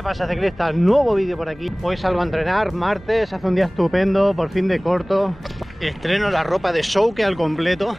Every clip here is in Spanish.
¿Qué pasa ciclista? Nuevo vídeo por aquí. Hoy salgo a entrenar, martes, hace un día estupendo, por fin de corto. Estreno la ropa de Showke al completo.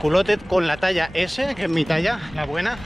Culote con la talla S, que es mi talla, la buena.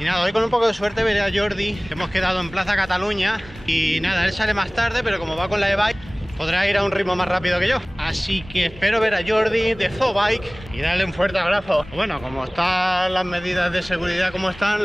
Y nada, hoy con un poco de suerte veré a Jordi, hemos quedado en Plaza Cataluña. Y nada, él sale más tarde, pero como va con la e-bike, podrá ir a un ritmo más rápido que yo. Así que espero ver a Jordi de Zobike y darle un fuerte abrazo. Bueno, como están las medidas de seguridad como están,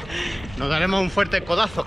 nos daremos un fuerte codazo.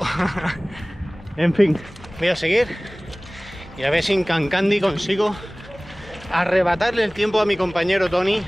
en fin, voy a seguir y a ver si en Cancandi consigo arrebatarle el tiempo a mi compañero Tony,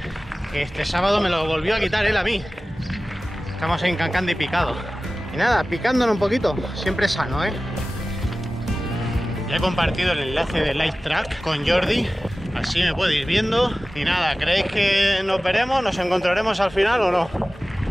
que este sábado me lo volvió a quitar él a mí. Estamos en Cancandi picado. Y nada, picándonos un poquito, siempre sano, ¿eh? He compartido el enlace de Light Track con Jordi, así me puede ir viendo. Y nada, ¿creéis que nos veremos? ¿Nos encontraremos al final o no?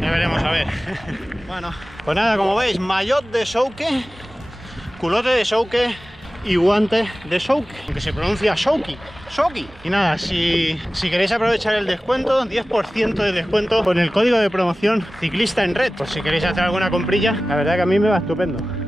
Ya veremos, a ver. bueno, pues nada, como veis, maillot de Shouke, culote de Shouke y guante de Shouke, que se pronuncia Shouki. Shouki. Y nada, si, si queréis aprovechar el descuento, 10% de descuento con el código de promoción ciclista en red, por si queréis hacer alguna comprilla, la verdad que a mí me va estupendo.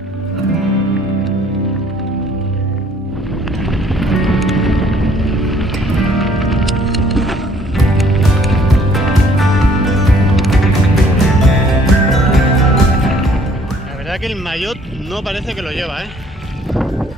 Maillot no parece que lo lleva, ¿eh?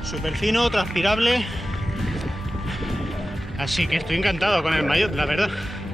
Súper fino, transpirable. Así que estoy encantado con el maillot, la verdad.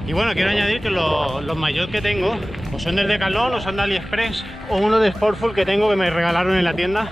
Y bueno, quiero añadir que los, los que tengo o son del Decathlon o son de AliExpress o uno de Sportful que tengo que me regalaron en la tienda.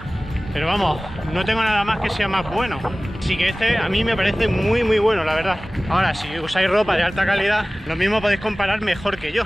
Pero vamos, no tengo nada más que sea más bueno. Así que este a mí me parece muy muy bueno, la verdad. Ahora, si usáis ropa de alta calidad, lo mismo podéis comparar mejor que yo.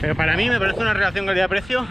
Pero para mí me parece una relación calidad-precio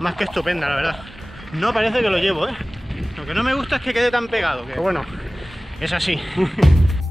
más que estupenda, la verdad. No parece que lo llevo, ¿eh? Lo que no me gusta es que quede tan pegado, que bueno, es así.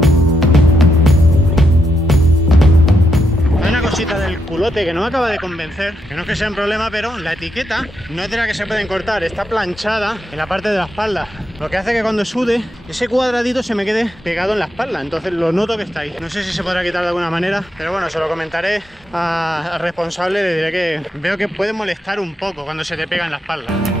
que no me acaba de convencer, que no es que sea un problema, pero la etiqueta no es de la que se pueden cortar, está planchada en la parte de la espalda, lo que hace que cuando sude ese cuadradito se me quede pegado en la espalda, entonces lo noto que está ahí. No sé si se podrá quitar de alguna manera, pero bueno, se lo comentaré al responsable, le diré que veo que puede molestar un poco cuando se te pega en la espalda.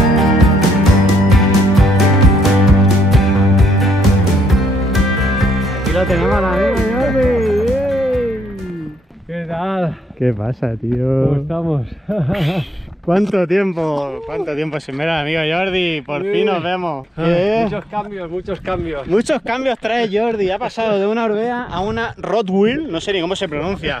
¿Qué pasa, tío? ¿Cómo estamos? ¿Cuánto tiempo? ¿Cuánto tiempo sin ver amigo Jordi? Por fin nos vemos. Ah, ¿Qué? Muchos cambios, muchos cambios. Muchos cambios trae Jordi. Ha pasado de una Orbea a una Rod Wheel. No sé ni cómo se pronuncia.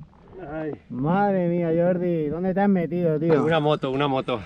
Ay. Madre mía, Jordi. ¿Dónde te has metido, tío? Una moto, una moto.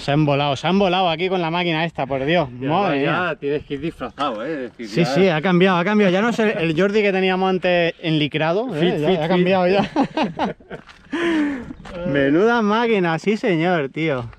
Se han volado, se han volado aquí con la máquina esta, por Dios. Madre ya, mía. tienes que ir disfrazado, ¿eh? Decir, Sí, ya- sí, ha cambiado, ha cambiado. Ya no es el, el Jordi que teníamos antes enlicrado, ¿eh? Fit, Ya, fit, ha fit. cambiado ya. Menuda máquina, sí señor, tío.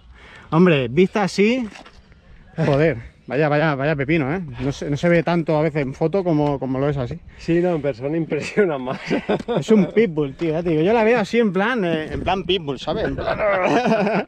Hombre, vista así, joder. Vaya, vaya, vaya pepino, ¿eh? No se, no se ve tanto a veces en foto como, como lo es así. Sí, no, en persona impresiona más. Es un pitbull, tío, ya te digo. Yo la veo así en plan, eh, en plan pitbull, ¿sabes? En plan-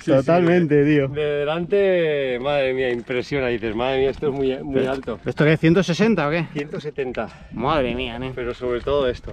Sí, Totalmente, tío. De delante, madre mía, impresiona. Dices, madre mía, esto es muy, muy alto. ¿Esto qué es? ¿160 o qué? 170, Madre mía, ¿eh? pero sobre todo esto,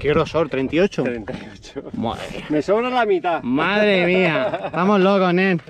Qué grosor, 38. 38. Madre mía. Me sobra la mitad. Madre mía, estamos locos, nen.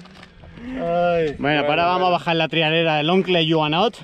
Ay, Bueno, ahora vamos a bajar la trialera del Oncle Juanot.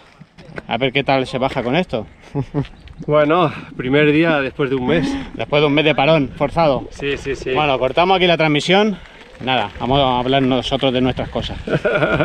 A ver qué tal se baja con esto. Bueno, primer día después de un mes. Después de un mes de parón forzado. Sí, sí, sí. Bueno, cortamos aquí la transmisión. Nada, vamos a hablar nosotros de nuestras cosas.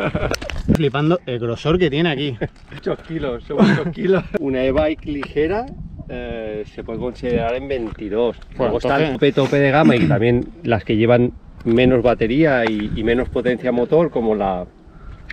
Flipando el grosor que tiene aquí. Muchos kilos, son muchos kilos. Una e-bike ligera eh, se puede considerar en 22. Bueno, Luego está el tope, tope de gama y también las que llevan menos batería y, y menos potencia motor, como la,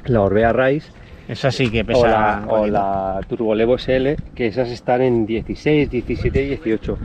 la Orbea Rise Esa sí que o pesa. la, o la Turbolevo SL, que esas están en 16, 17 y 18.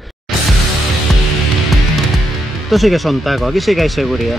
Esto sí que son tacos, aquí sí que hay seguridad.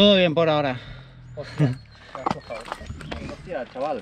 Todo bien por ahora. Hostia, Hostia, chaval.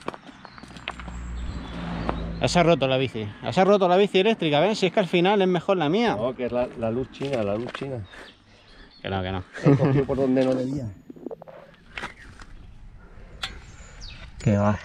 Se ha roto la bici. Se ha roto la bici eléctrica, ¿ves? Si es que al final es mejor la mía. No, que es la, la luz china, la luz china. Que no, que no. He por donde no debía. Que va.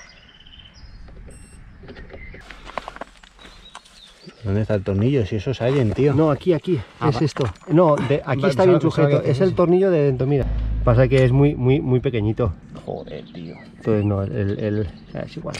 ¿Dónde está el tornillo? Si eso es Allen, tío. No, aquí, aquí, Ah, es va. esto. No, de- aquí Vale, está bien sujeto. Es el tornillo de dentro, mira. Pasa que es muy, muy, muy pequeñito. Joder, tío. Entonces no, el, el- es igual.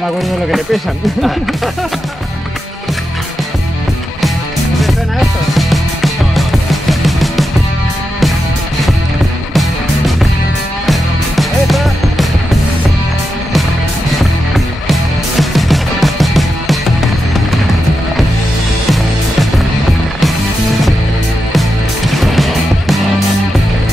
Me acuerdo lo que le pesan.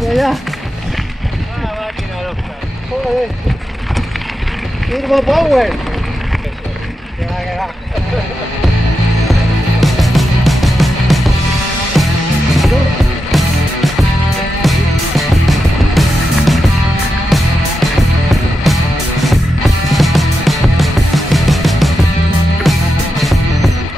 voy en turbo ya. Joder. Turbo Power. Que va, que va. Porque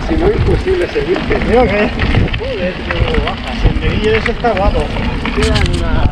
si no es imposible seguirte. Creo que. Joder, tío, baja. Senderillo ese está guapo. Quedan una...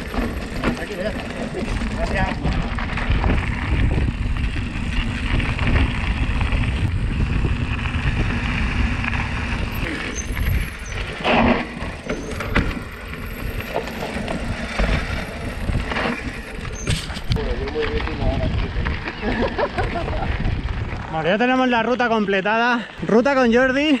Bueno, ya tenemos la ruta completada. Ruta con Jordi.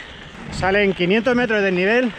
Salen 500 metros del nivel.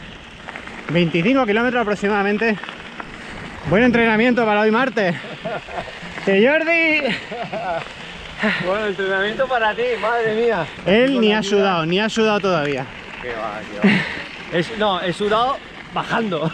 25 kilómetros aproximadamente. Buen entrenamiento para hoy martes. Que Jordi, Bueno, entrenamiento para ti, madre mía. él ni ha sudado, ni ha sudado todavía. Qué va, qué va. Es, no, he sudado bajando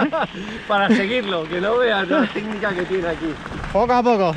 para seguirlo, que no veas la técnica que tiene aquí. Poco a poco.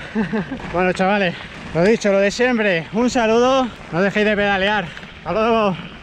Bueno, chavales, lo dicho, lo de siempre. Un saludo, no dejéis de pedalear. Hasta luego.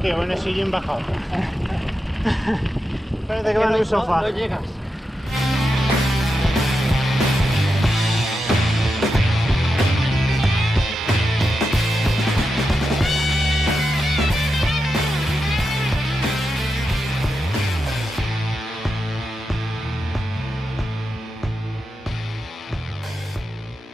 Tío con el sillín bajado. Parece que Que va en un sofá. No, no llegas.